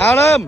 เอาเริ่ม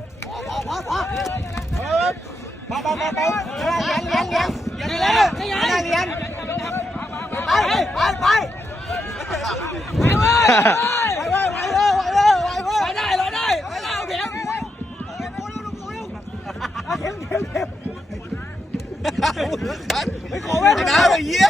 ไม่ขอแว่นนะไอ้เหี้ย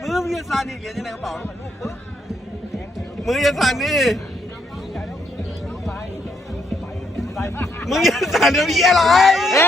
มือมึงยังสั่นนี่เหรียญยังไงกระเป๋ามือยังสั่นนี่ มึงยังสั่นเดี๋ยวเหี้ยอะไรเอ้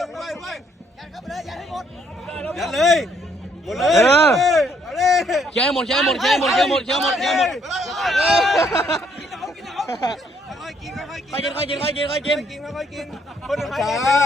ยไปไปไปยัดเลยหมดเลยเอาเลยเคลียร์ให้หมดเคลียร์ให้หมดเคลียร์ให้หมดเคลียร์ให้หมดเคลียร์ให้หมดเคลียร์ให้หมดค่อยๆกินค่อยๆกินค่อยกินค่อยกินค่อยกินค่อยกินกินค่อยๆกินคนละช้า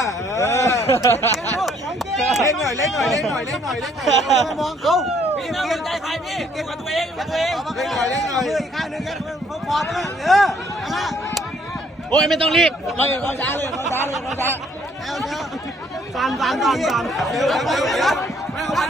เล่นหน่อยเล่นหน่อยเล่นหน่อยเล่นหน่อยเล่นหน่อยมองเขาพี่น่าสนใจใครพี่เก็บกับตัวเองกับตัวเองเล่นหน่อยเล่นหน่อยข้างหนึ่งกันพอๆกันเออเอาละโอ้ยไม่ต้องรีบค่อยค่อยช้าเลยค่อยช้าเลยค่อยช้าเอาเถอะตามตามตามตามเร็วเร็วเร็วเร็ว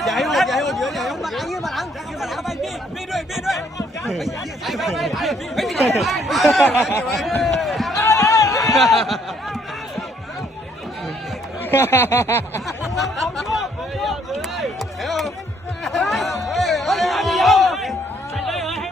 อย่าให้หมดอย่าให้หมดเยอะอย่าให้หมดหลังยืนมาหลังยืนมาหลังไปพี่พี่ด้วยพี่ด้วยไม่มี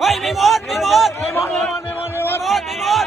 เฮ้ยไม่หมดไม่หมดไม่หมดไม่หมดไม่หมดไม่หมด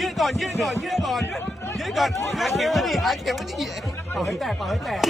ยืดก่อนยืดก่อนยืดก่อนยืดก่อนหาเข็มมาดิหาเข็มมาดิเป่าให้แตกเป่าให้แตก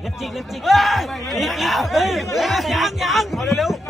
เล็บจิกเล็บจิกเฮ้ยเฮ้ยยังยังเอาเร็วแตกแล้วแตกแล้ว